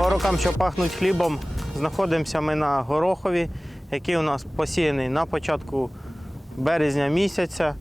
По рокам, що пахнуть хлібом, знаходимося ми на Горохові, який у нас посіяний на початку березня місяця.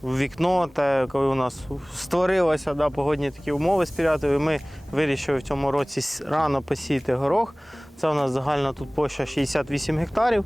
В вікно, та коли у нас створилися да, погодні такі умови сприятливі, ми вирішили в цьому році рано посіяти горох. Це у нас загальна тут площа 68 гектарів.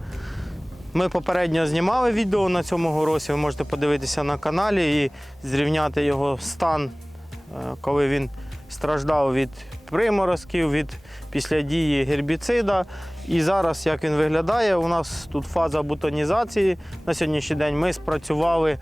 Ми попередньо знімали відео на цьому горосі, ви можете подивитися на каналі і зрівняти його стан, е, коли він страждав від приморозків, від після дії гербіцида. І зараз, як він виглядає, у нас тут фаза бутонізації. На сьогоднішній день ми спрацювали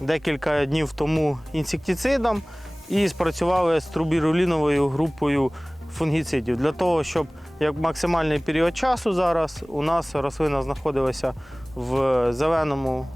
декілька днів тому інсектицидом і спрацювали з трубіруліновою групою фунгіцидів для того, щоб як максимальний період часу зараз у нас рослина знаходилася в зеленому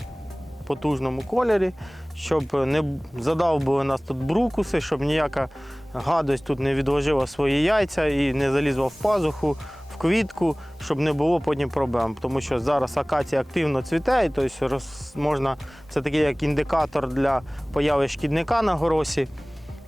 потужному кольорі, щоб не задав би у нас тут брукуси, щоб ніяка гадость тут не відложила свої яйця і не залізла в пазуху, в квітку, щоб не було потім проблем. Тому що зараз акація активно цвіте, і тобто роз, можна, це такий як індикатор для появи шкідника на горосі.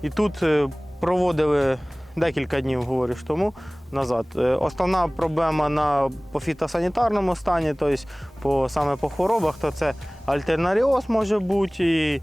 І тут е, проводили декілька днів, говориш тому назад. Е, Основна проблема на по фітосанітарному стані, тобто по, саме по хворобах, то це альтернаріоз може бути. І,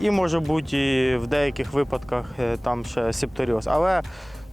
і може бути і в деяких випадках е, там ще септоріоз. Але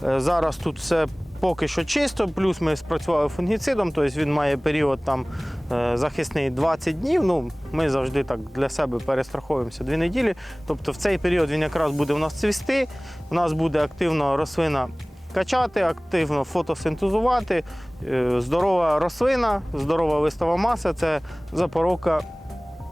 е, зараз тут все поки що чисто, плюс ми спрацювали фунгіцидом, тобто він має період там е, захисний 20 днів. Ну, ми завжди так для себе перестраховуємося дві неділі. Тобто в цей період він якраз буде у нас цвісти, у нас буде активно рослина качати, активно фотосинтезувати. Е, Здорова рослина, здорова листова маса це запорука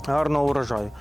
гарного урожаю.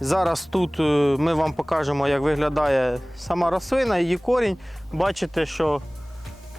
Зараз тут е, ми вам покажемо, як виглядає сама рослина, її корінь. Бачите, що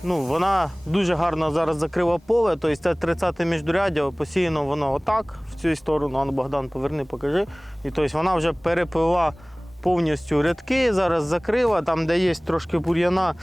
ну, вона дуже гарно зараз закрила поле, тобто це 30-те міждуряддя, посіяно воно отак, в цю сторону. Ану, Богдан, поверни, покажи. І тобто вона вже переплила повністю рядки, зараз закрила, там, де є трошки бур'яна.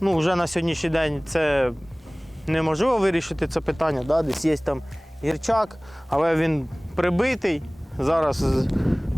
Ну, вже на сьогоднішній день це неможливо вирішити це питання. Да? Десь є там гірчак, але він прибитий. Зараз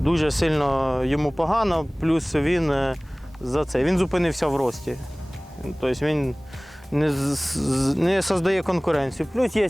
дуже сильно йому погано, плюс він е, за це. Він зупинився в рості. Тобто він не, не создає конкуренцію. Плюс є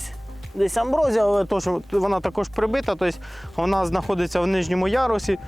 десь амброзія, але то, що вона також прибита, тобто вона знаходиться в нижньому ярусі.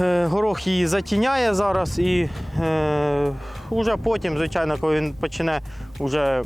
Е, Горох її затіняє зараз і е, вже потім, звичайно, коли він почне вже,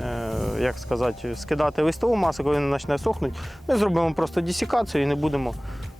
е, як сказати, скидати листову масу, коли він почне сохнути, ми зробимо просто десікацію і не будемо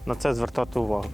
на це звертати увагу.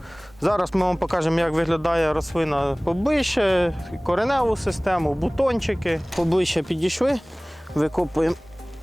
Зараз ми вам покажемо, як виглядає рослина поближче, кореневу систему, бутончики. Поближче підійшли, викопуємо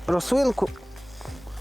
рослинку.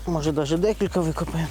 Може навіть декілька викопаємо.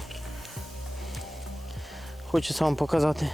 Хочеться вам показати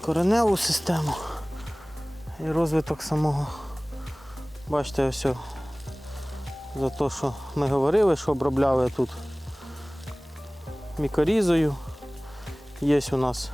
кореневу систему і розвиток самого. Бачите, ось за те, що ми говорили, що обробляли тут мікорізою. Є у нас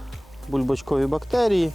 бульбочкові бактерії,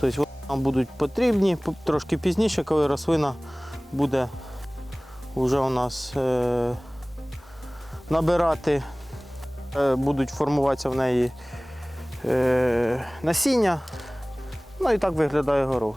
тобто вони нам будуть потрібні трошки пізніше, коли рослина буде вже у нас е, набирати, е, будуть формуватися в неї е, насіння. Ну і так виглядає горох.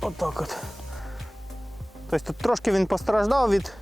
Отак от. Тобто трошки він постраждав від,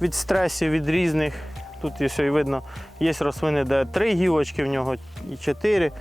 від стресів, від різних. Тут ось і видно, є рослини, де три гілочки в нього і чотири.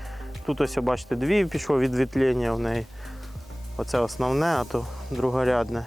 Тут ось бачите, дві пішло відвітлення в неї. Оце основне, а то другорядне.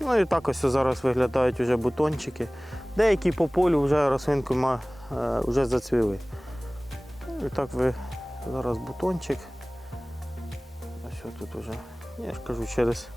Ну і так ось зараз виглядають вже бутончики. Деякі по полю вже рослинку ма- е, вже зацвіли. І так ви зараз бутончик. Ось тут вже. Я ж кажу, через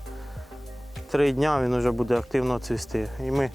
три дня він вже буде активно цвісти. І ми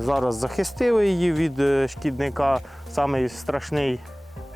зараз захистили її від е, шкідника. Самий страшний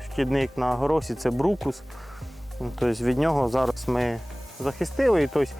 шкідник на горосі це брукус. Ну, Тобто від нього зараз ми захистили. І, тобто,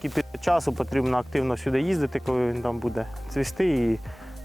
період часу потрібно активно сюди їздити, коли він там буде цвісти і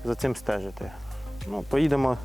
за цим стежити. Ну, поїдемо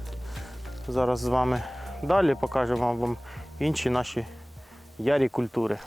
зараз з вами далі, покажемо вам інші наші ярі культури.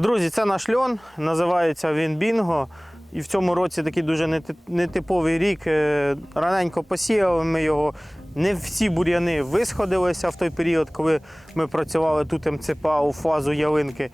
Друзі, це наш льон, називається він Бінго. І в цьому році такий дуже нетиповий рік. Е, Раненько посіяли ми його. Не всі бур'яни висходилися в той період, коли ми працювали тут МЦПА у фазу ялинки.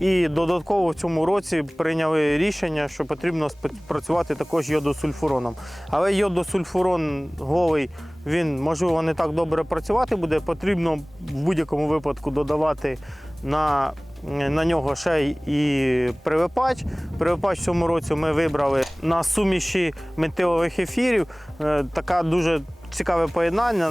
І додатково в цьому році прийняли рішення, що потрібно працювати також йодосульфуроном. Але йодосульфурон голий, він можливо не так добре працювати буде. Потрібно в будь-якому випадку додавати на, на нього ще і привипач. Привипач в цьому році ми вибрали на суміші метилових ефірів. Е, Така дуже цікаве поєднання,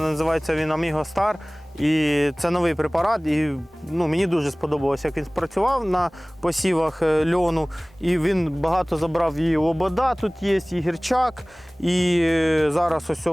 називається він Amigo Star. І це новий препарат. І ну, мені дуже сподобалося, як він спрацював на посівах е, льону. І він багато забрав і лобода, тут є, і гірчак. І е, зараз ось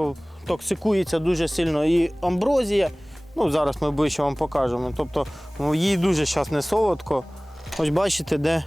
токсикується дуже сильно і амброзія. Ну, зараз ми ближче вам покажемо. Тобто ну, їй дуже зараз не солодко. Ось бачите, де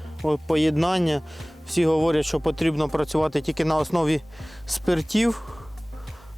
поєднання. Всі говорять, що потрібно працювати тільки на основі спиртів,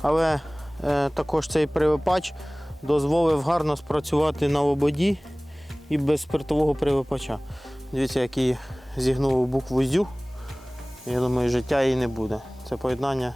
але е, також цей привипач дозволив гарно спрацювати на ободі і без спиртового привипача. Дивіться, який зігнув букву зю. Я думаю, життя їй не буде. Це поєднання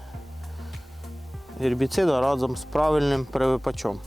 гербіцида разом з правильним привипачом.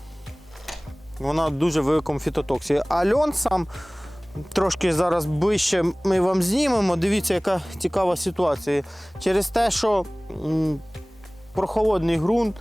Вона дуже в великому фітотоксі. А льон сам трошки зараз ближче ми вам знімемо. Дивіться, яка цікава ситуація. Через те, що прохолодний ґрунт,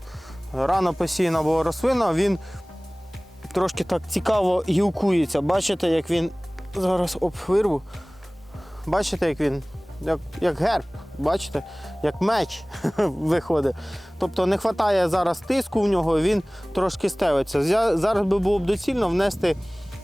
рано посіяна була рослина, він трошки так цікаво гілкується. Бачите, як він зараз об вирву. Бачите, як він, як, як герб, бачите, як меч виходить. Тобто не вистачає зараз тиску в нього, він трошки стелиться. Зараз би було б доцільно внести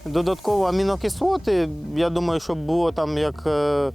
додатково амінокислоти. Я думаю, щоб було там як е,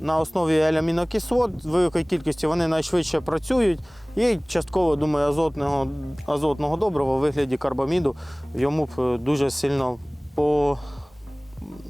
на основі ель-амінокислот в великій кількості вони найшвидше працюють. І частково, думаю, азотного, азотного добрива у вигляді карбаміду йому б е, дуже сильно по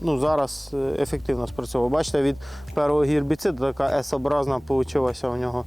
ну, зараз е, ефективно спрацьовує. Бачите, від першого гірбіциду така S-образна вийшла у нього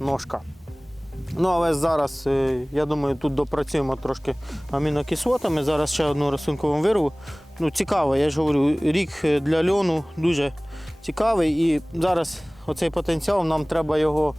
ножка. Ну, але зараз, е, я думаю, тут допрацюємо трошки амінокислотами. Зараз ще одну вам вирву. Ну, цікаво, я ж говорю, рік е, для льону дуже цікавий. І зараз оцей потенціал, нам треба його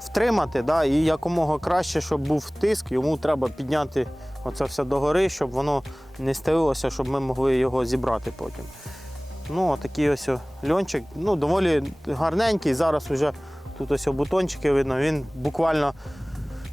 втримати, да, і якомога краще, щоб був тиск, йому треба підняти оце все догори, щоб воно не стелилося, щоб ми могли його зібрати потім. Ну, такий ось льончик, ну, доволі гарненький. Зараз вже тут ось бутончики видно, він буквально,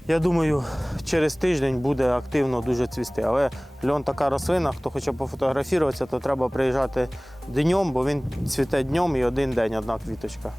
я думаю, через тиждень буде активно дуже цвісти. Але льон така рослина, хто хоче пофотографуватися, то треба приїжджати днем, бо він цвіте днем і один день одна квіточка.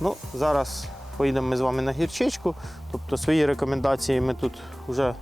Ну, зараз поїдемо ми з вами на гірчичку. Тобто свої рекомендації ми тут вже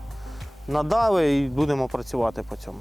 надали і будемо працювати по цьому.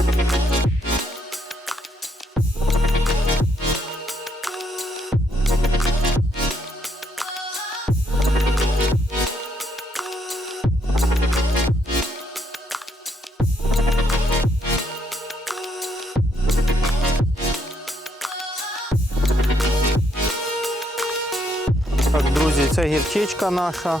Гірчичка наша,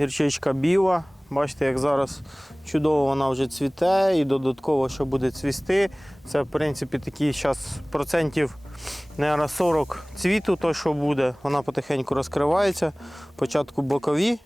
гірчичка біла. Бачите, як зараз чудово вона вже цвіте і додатково, що буде цвісти. Це, в принципі, такі зараз процентів наверно, 40 цвіту, то що буде. Вона потихеньку розкривається. Спочатку бокові,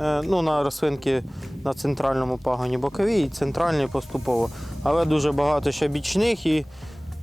е, ну, на рослинки на центральному пагоні бокові і центральні поступово. Але дуже багато ще бічних і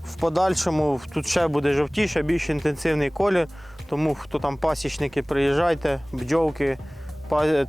в подальшому тут ще буде жовтіше, більш інтенсивний колір. Тому хто там пасічники, приїжджайте, бджолки.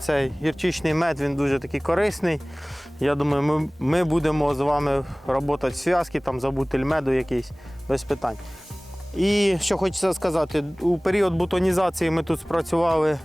Цей гірчичний мед він дуже такий корисний. Я думаю, ми, ми будемо з вами працювати зв'язки, там за бутиль меду якийсь, без питань. І що хочеться сказати, у період бутонізації ми тут спрацювали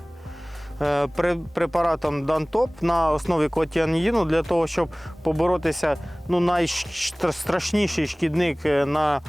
е, препаратом Дантоп на основі клотіаніїну для того, щоб поборотися. Ну, найстрашніший шкідник е, на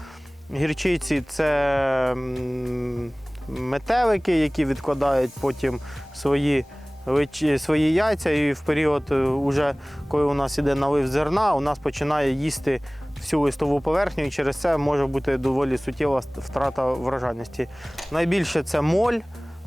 гірчиці це метелики, які відкладають потім свої, свої яйця. І в період, е, уже, коли у нас іде налив зерна, у нас починає їсти всю листову поверхню, і через це може бути доволі суттєва втрата вражальності. Найбільше це моль.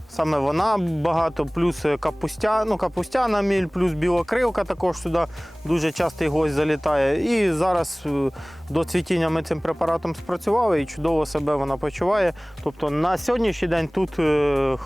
Саме вона багато, плюс е, капустя, ну, капустяна міль, плюс білокривка також сюди дуже частий гость залітає. І зараз е, до цвітіння ми цим препаратом спрацювали і чудово себе вона почуває. Тобто на сьогоднішній день тут, е,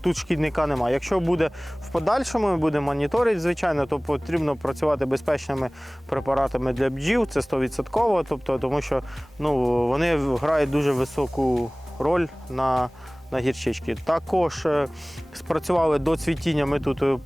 тут шкідника немає. Якщо буде в подальшому, ми будемо моніторити, звичайно, то потрібно працювати безпечними препаратами для бджіл, це 100%, тобто, тому що ну, вони грають дуже високу роль на на гірчички. Також е, спрацювали до цвітіння ми тут е,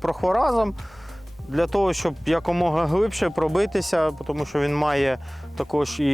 прохворазом для того, щоб якомога глибше пробитися, тому що він має також і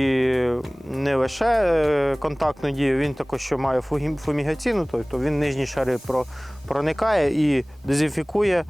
не лише е, контактну дію, він також ще має фумігаційну, тобто він нижні шари про- проникає і дезінфікує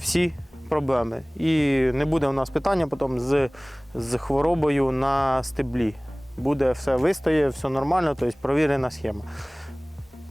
всі проблеми. І не буде у нас питання потім з, з хворобою на стеблі. Буде все вистоє, все нормально, тобто провірена схема.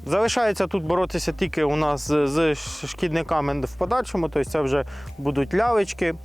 Залишається тут боротися тільки у нас з, шкідниками в подальшому, тобто це вже будуть лявички,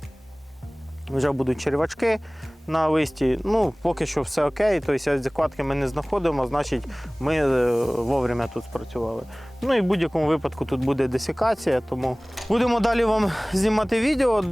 вже будуть червачки на листі. Ну, поки що все окей, тобто адекватки ми не знаходимо, значить ми е, вовремя тут спрацювали. Ну і в будь-якому випадку тут буде десикація, тому будемо далі вам знімати відео.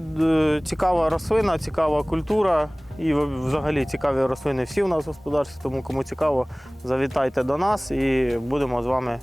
Цікава рослина, цікава культура і взагалі цікаві рослини всі у нас в господарстві, тому кому цікаво, завітайте до нас і будемо з вами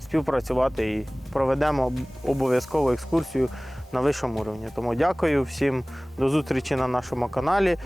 співпрацювати і проведемо обов'язкову екскурсію на вищому рівні. Тому дякую всім до зустрічі на нашому каналі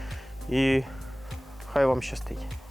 і хай вам щастить.